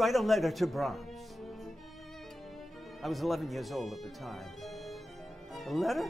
write a letter to Brahms. I was 11 years old at the time. A letter?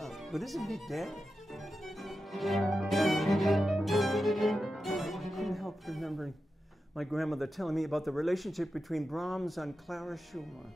Uh, but isn't he dead? I couldn't help remembering my grandmother telling me about the relationship between Brahms and Clara Schumann.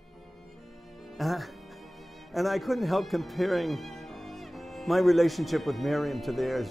Uh, and I couldn't help comparing my relationship with Miriam to theirs.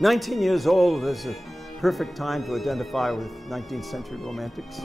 19 years old is a perfect time to identify with 19th century romantics.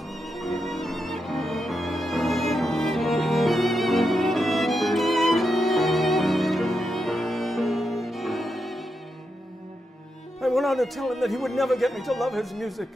I went on to tell him that he would never get me to love his music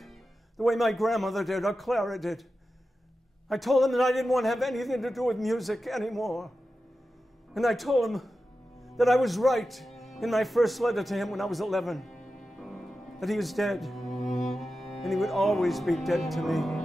the way my grandmother did or Clara did. I told him that I didn't want to have anything to do with music anymore. And I told him that I was right in my first letter to him when I was 11, that he was dead, and he would always be dead to me.